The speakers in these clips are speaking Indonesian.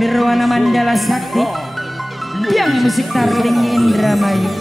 Nirwana Mandala Sakti. Yang musik tarling Indramayu.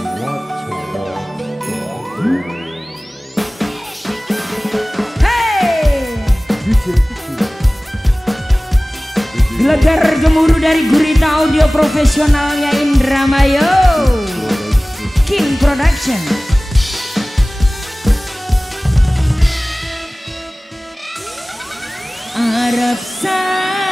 Hey! Gelegar gemuruh dari gurita audio profesionalnya Indramayu. King Production.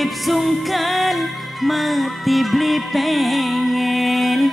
blip sungkan mati beli pengen.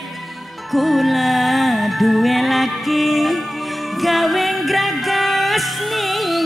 Kula dua laki gaweng gragas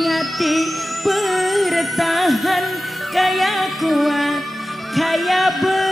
ngati bertahan. Kaya kuat kaya ber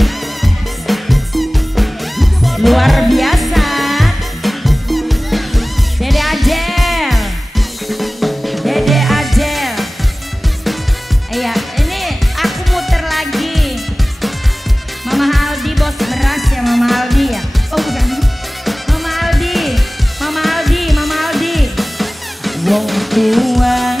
ngoan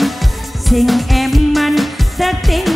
xin em anh sẽ tiếng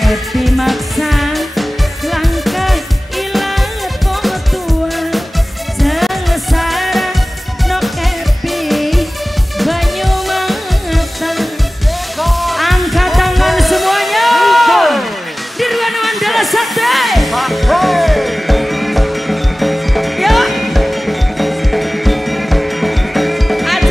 happy my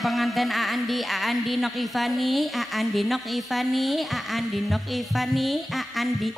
penganten penganten Aandi Aandi Nok Ivani Aandi Nok Ivani Aandi Nok Ivani Aandi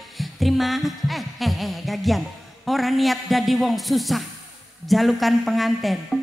terima eh eh eh gagian. Orang niat dadi wong susah. Jalukan penganten